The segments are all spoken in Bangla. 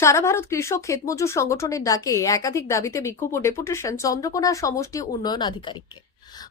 সারা ভারত কৃষক ক্ষেতমজুর সংগঠনের ডাকে একাধিক দাবিতে বিক্ষোভ ও ডেপুটেশন চন্দ্রকোনা সমষ্টি উন্নয়ন আধিকারিককে।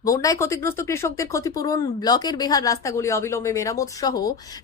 বন্যায় ক্ষতিগ্রস্ত কৃষকদের ক্ষতিপূরণ, ব্লকের বেহার রাস্তাগুলি অবিলম্বে মেরামত সহ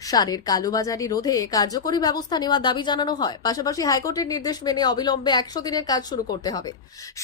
সারের কালোবাজারি রোধে কার্যকরী ব্যবস্থা নেওয়ার দাবি জানানো হয়। পাশাপাশি হাইকোর্টের নির্দেশ মেনে অবিলম্বে একশো দিনের কাজ শুরু করতে হবে।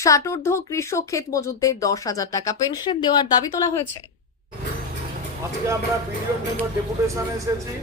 ষাটোর্ধ কৃষক ক্ষেত মজুরদের দশ হাজার টাকা পেনশন দেওয়ার দাবি তোলা হয়েছে। আজকে আমরা ডেপুটেশন এসেছি।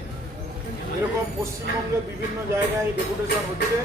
এরকম পশ্চিমবঙ্গের বিভিন্ন জায়গায় ডেপুটেশন হচ্ছে।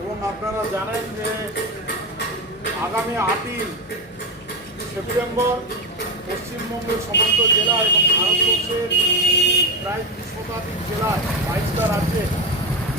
এবং আপনারা জানেন যে আগামী আটই সেপ্টেম্বর পশ্চিমবঙ্গের সমস্ত জেলা এবং ভারতবর্ষের প্রায় শতাধিক জেলায় বাইশটা রাজ্যে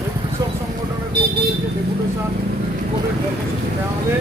এই কৃষক সংগঠনের পক্ষ থেকে ডেপুটেশন বিক্ষোভের কর্মসূচি নেওয়া হবে।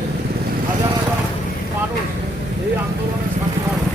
হাজার হাজার মানুষ এই আন্দোলনে সামিল হবে।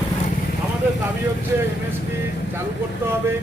আমাদের দাবি হচ্ছে এমএসপি চালু করতে হবে।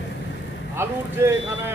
আলুর যে এখানে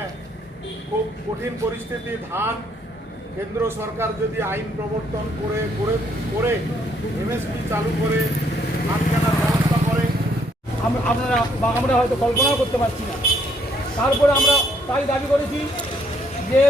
খুব কঠিন পরিস্থিতি, ধান কেন্দ্র সরকার যদি আইন প্রবর্তন করে করে করে এমএসপি চালু করে, ধান কেনার ব্যবস্থা করে। আপনারা বা আমরা হয়তো কল্পনাও করতে পারছি না। তারপরে আমরা তাই দাবি করেছি যে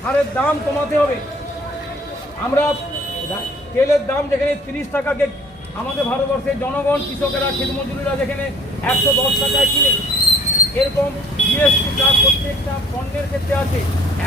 সারের দাম কমাতে হবে। আমরা তেলের দাম যেখানে তিরিশ টাকাকে আমাদের ভারতবর্ষের জনগণ, কৃষকেরা ক্ষেত মজুরিরা যেখানে একশো দশ টাকায় কিনে এরকম জিএসটি যা প্রত্যেকটা পণ্যের ক্ষেত্রে আছে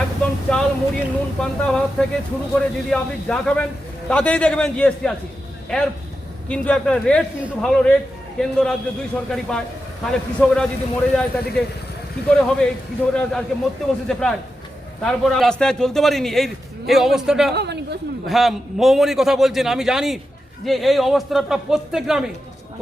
একদম চাল মুড়ি নুন পান্তা ভাত থেকে শুরু করে যদি আপনি যা খাবেন তাতেই দেখবেন জিএসটি আছে। এর কিন্তু একটা রেট কিন্তু ভালো রেট কেন্দ্র রাজ্য দুই সরকারি পায়। তাহলে কৃষকরা যদি মরে যায় তাদেরকে কী করে হবে? এই কৃষকরা আজকে মরতে বসেছে প্রায়। তারপর রাস্তায় চলতে পারিনি। এই এই অবস্থাটা হ্যাঁ মৌমনির কথা বলছেন। আমি জানি যে এই অবস্থাটা প্রত্যেক গ্রামে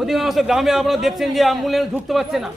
অধিকাংশ গ্রামে আপনারা দেখছেন যে অ্যাম্বুলেন্স ঢুকতে পারছে না।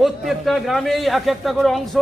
প্রত্যেকটা গ্রামেই এক একটা করে অংশ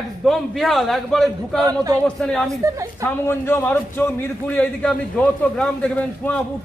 একদম বিহাল একবারে ঢুকার মতো অবস্থানে আমি শ্যামগঞ্জ মারুপচৌ মিরপুরি এইদিকে আপনি যত গ্রাম দেখবেন কুয়াপুর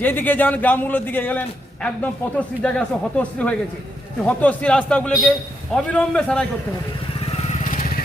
যেদিকে যান গ্রামগুলোর দিকে গেলেন একদম পথশ্রীর জায়গায় সব হতশ্রী হয়ে গেছে। সেই হতশ্রী রাস্তাগুলোকে অবিলম্বে সারাই করতে হবে।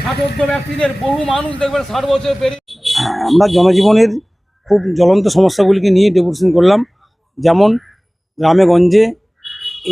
ষাটোর্ধ ব্যক্তিদের বহু মানুষ দেখবেন ষাট বছর পেরিয়ে আমরা জনজীবনের খুব জ্বলন্ত সমস্যাগুলিকে নিয়ে ডেপুটেশন করলাম। যেমন গ্রামে গঞ্জে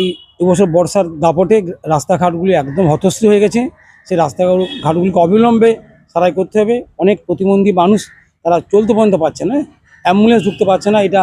এই এবছর বর্ষার দাপটে রাস্তাঘাটগুলি একদম হতশ্রী হয়ে গেছে। সেই রাস্তাঘাটগুলিকে অবিলম্বে সারাই করতে হবে। অনেক প্রতিবন্ধী মানুষ তারা চলতে পর্যন্ত পারছে না। অ্যাম্বুলেন্স ঢুকতে পারছে না। এটা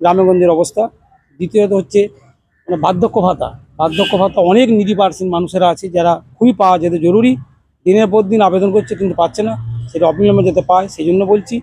গ্রামেগঞ্জের অবস্থা। দ্বিতীয়ত হচ্ছে মানে বার্ধক্য ভাতা। বার্ধক্য ভাতা অনেক নিডি পার্সেন্ট মানুষেরা আছে যারা খুবই পাওয়া যেতে জরুরি। দিনের পর দিন আবেদন করছে কিন্তু পাচ্ছে না। সেটা অবিলম্বে যাতে পায় সেই জন্য বলছি।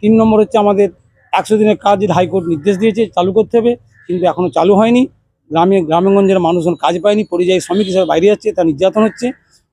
তিন নম্বর হচ্ছে আমাদের একশো দিনের কাজ হাইকোর্ট নির্দেশ দিয়েছে, চালু করতে হবে। কিন্তু এখনও চালু হয়নি। গ্রামে গ্রামেগঞ্জের মানুষজন কাজ পায়নি, পরিযায়ী শ্রমিক হিসেবে বাইরে যাচ্ছে তা নির্যাতন হচ্ছে।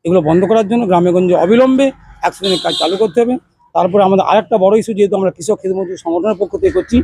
এগুলো বন্ধ করার জন্য গ্রামেগঞ্জে অবিলম্বে একশো দিনের কাজ চালু করতে হবে। তারপরে আমাদের আরেকটা বড় ইস্যু যেহেতু আমরা কৃষক খেতমজুর সংগঠনের পক্ষ থেকে করছি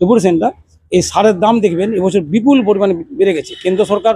ডেপুটেশনটা এই সারের দাম দেখবেন এবছর বিপুল পরিমাণে বেড়ে গেছে। কেন্দ্র সরকার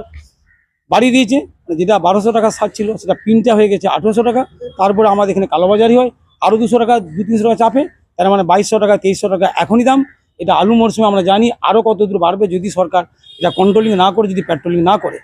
বাড়িয়ে দিয়েছে, যেটা বারোশো টাকা সার ছিল, সেটা পিনটা হয়ে গেছে আঠেরোশো টাকা। তারপরে আমাদের এখানে কালোবাজারি হয় আরও দুশো টাকা দু তিনশো টাকা চাপে, তার মানে বাইশশো টাকা, তেইশশো টাকা এখনই দাম। এটা আলু মরশুমে আমরা জানি আরও কত দূর বাড়বে যদি সরকার এটা কন্ট্রোলিং না করে যদি পেট্রোলিং না করে।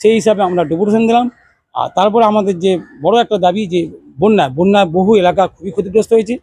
সেই হিসাবে আমরা ডেপুটেশন দিলাম। আর তারপরে আমাদের যে বড় একটা দাবি যে বন্যা বন্যায় বহু এলাকা খুবই ক্ষতিগ্রস্ত হয়েছে।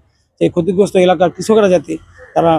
সেই ক্ষতিগ্রস্ত এলাকার কৃষকরা যাতে তারা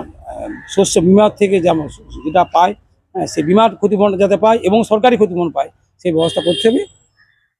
শস্য বিমা থেকে যেমন যেটা পায় হ্যাঁ, সেই বিমার ক্ষতিপূরণ যাতে পায় এবং সরকারি ক্ষতিপূরণ পায় সেই ব্যবস্থা করতে হবে।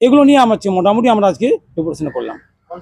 এগুলো নিয়ে আমার চেয়ে মোটামুটি আমরা আজকে ডেপুটেশন করলাম।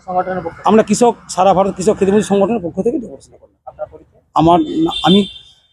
সংগঠনের পক্ষ আমরা কৃষক সারা ভারত কৃষক খেতমজুর সংগঠনের পক্ষ থেকে ডেপুটেশন করলাম। আপনার পরিচয়? আমার আমি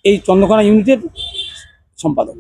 এই চন্দ্রকোনা ইউনিটের সম্পাদক।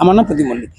আমার নাম প্রদীপ মল্লিক।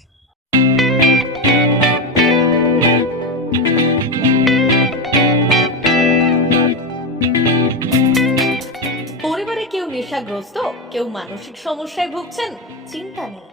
পরিবারে কেউ নেশাগ্রস্ত কেউ মানসিক সমস্যায় ভুগছেন চিন্তা নেই।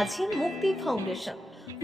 আছে মুক্তি ফাউন্ডেশন।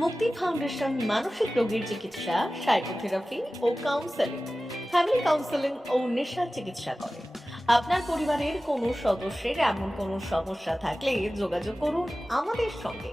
মুক্তি ফাউন্ডেশন মানসিক রোগীর চিকিৎসা সাইকোথেরাপি ও কাউন্সেলিং ফ্যামিলি কাউন্সেলিং ও নেশা চিকিৎসা করে। আপনার পরিবারের কোনো সদস্যের এমন কোনো সমস্যা থাকলে যোগাযোগ করুন আমাদের সঙ্গে।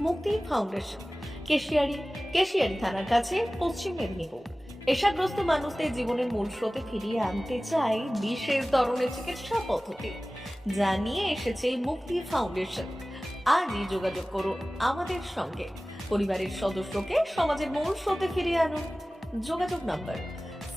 মুক্তি ফাউন্ডেশন, কেশিয়ারি কেশিয়ারি থানার কাছে পশ্চিম মেদিনীপুর। নেশাগ্রস্ত মানুষদের জীবনের মূল স্রোতে ফিরিয়ে আনতে চাই বিশেষ ধরনের চিকিৎসা পদ্ধতি। যা নিয়ে এসেছে মুক্তি ফাউন্ডেশন। আজই যোগাযোগ করুন আমাদের সঙ্গে। পরিবারের সদস্যকে সমাজের মূল স্রোতে ফিরিয়ে আনুন। যোগাযোগ নম্বর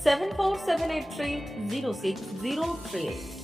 7478306038.